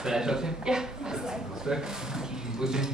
Finansal sih? Ya. Oke. Bucin.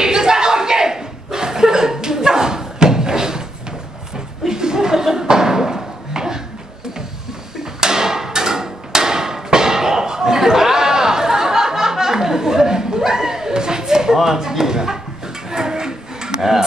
Stykke. Udsigten. 자기 뜻 가지고 올게! 아, 죽이네. 야,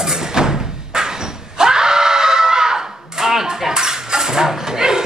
야,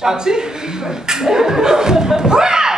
Shall?